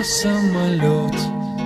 А самолет,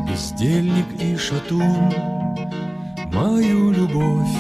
бездельник и шатун. Мою любовь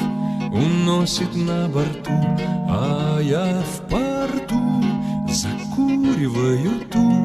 уносит на борту А я в порту закуриваю ту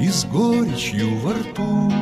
И с горечью во рту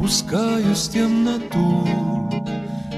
пускаюсь в темноту.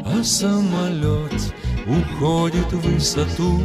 А самолет уходит в высоту.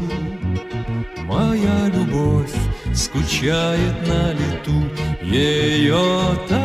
Моя любовь скучает на лету Ее там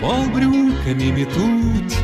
ждут, полбрюками метут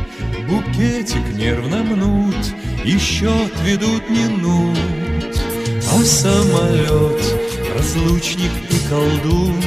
Букетик нервно мнут И счет ведут минут А самолет, разлучник и колдун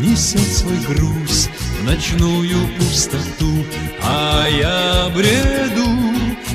Несет свой груз в ночную пустоту. А я бреду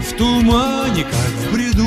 в тумане, как в бреду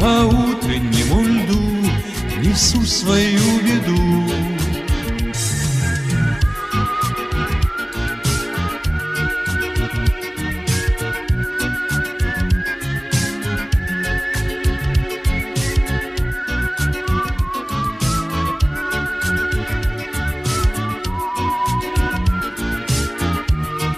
По утреннему льду несу свою беду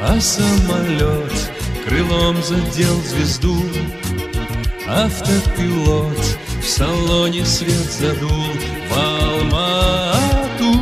А самолет крылом задел звезду. Автопилот в салоне свет задул. В Алма-Ату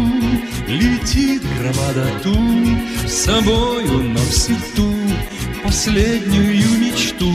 летит громада ту С собою носит ту последнюю мечту.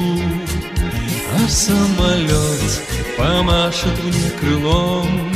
А самолет помашет мне крылом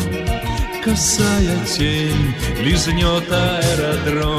Косая тень лизнет аэродром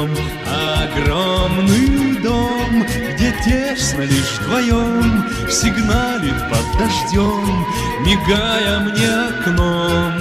тесно лишь вдвоем Сигналит под дождем, мигая мне окном.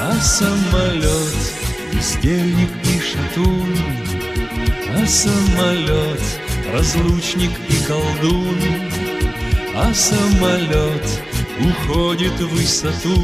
А самолет, бездельник и шатун А самолет, разлучник и колдун. А самолет уходит в высоту.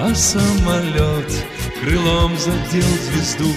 А самолет крылом задел звезду